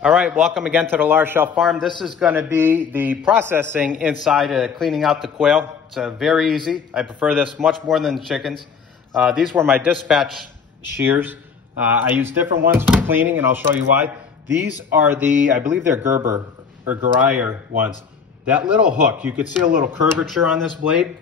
All right, welcome again to the Larochelle Farm. This is gonna be the processing inside of cleaning out the quail. It's uh, very easy. I prefer this much more than the chickens. Uh, these were my dispatch shears. Uh, I use different ones for cleaning and I'll show you why. These are the, I believe they're Gerber or Gereyer ones. That little hook, you could see a little curvature on this blade.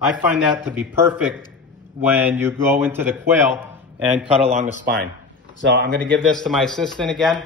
I find that to be perfect when you go into the quail and cut along the spine. So I'm gonna give this to my assistant again.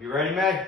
You ready, Meg?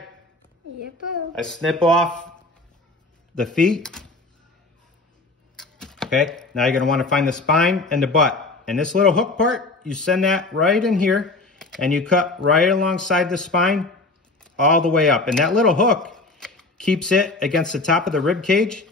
Yep. I snip off the feet. Okay, now you're gonna wanna find the spine and the butt. And this little hook part, you send that right in here and you cut right alongside the spine all the way up. And that little hook keeps it against the top of the rib cage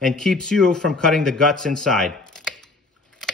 and keeps you from cutting the guts inside.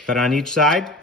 Cut on each side.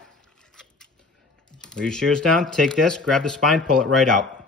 Lay your shears down, take this, grab the spine, pull it right out.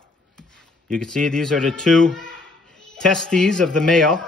You can see these are the two testes of the male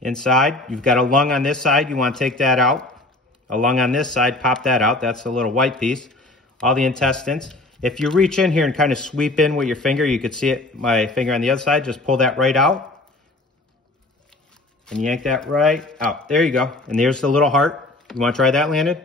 inside. You've got a lung on this side. You want to take that out. A lung on this side, pop that out. That's the little white piece. All the intestines. If you reach in here and kind of sweep in with your finger, you can see it, my finger on the other side. Just pull that right out. And yank that right out. There you go. And there's the little heart. You want to try that, Landon?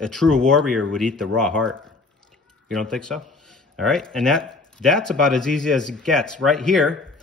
A true warrior would eat the raw heart. You don't think so? All right, and that that's about as easy as it gets. Right here,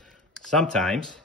sometimes,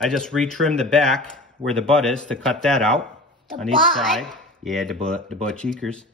I just retrim the back where the butt is to cut that out The on each side. Yeah, the butt, the butt cheekers.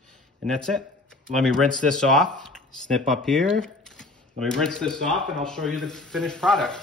And that's it. Let me rinse this off. Snip up here. Let me rinse this off and I'll show you the finished product.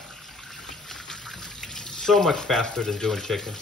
So much faster than doing chicken.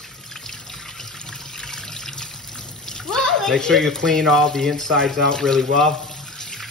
Make sure you clean all the insides out really well.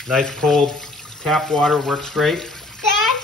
Nice cold tap water works great. Dad,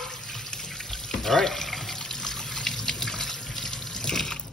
All right.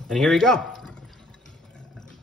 And here you go.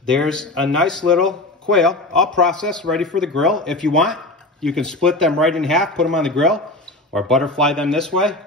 There's a nice little quail, all processed, ready for the grill. If you want, you can split them right in half, put them on the grill, or butterfly them this way.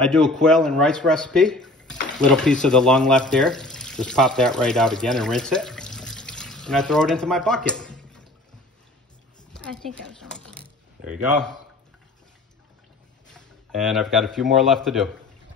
I do a quail and rice recipe. Little piece of the lung left there. Just pop that right out again and rinse it. And I throw it into my bucket. I think that was wrong. There you go. And I've got a few more left to do.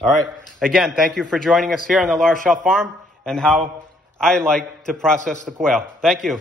All right. Again, thank you for joining us here on the Larochelle Farm and how I like to process the quail. Thank you.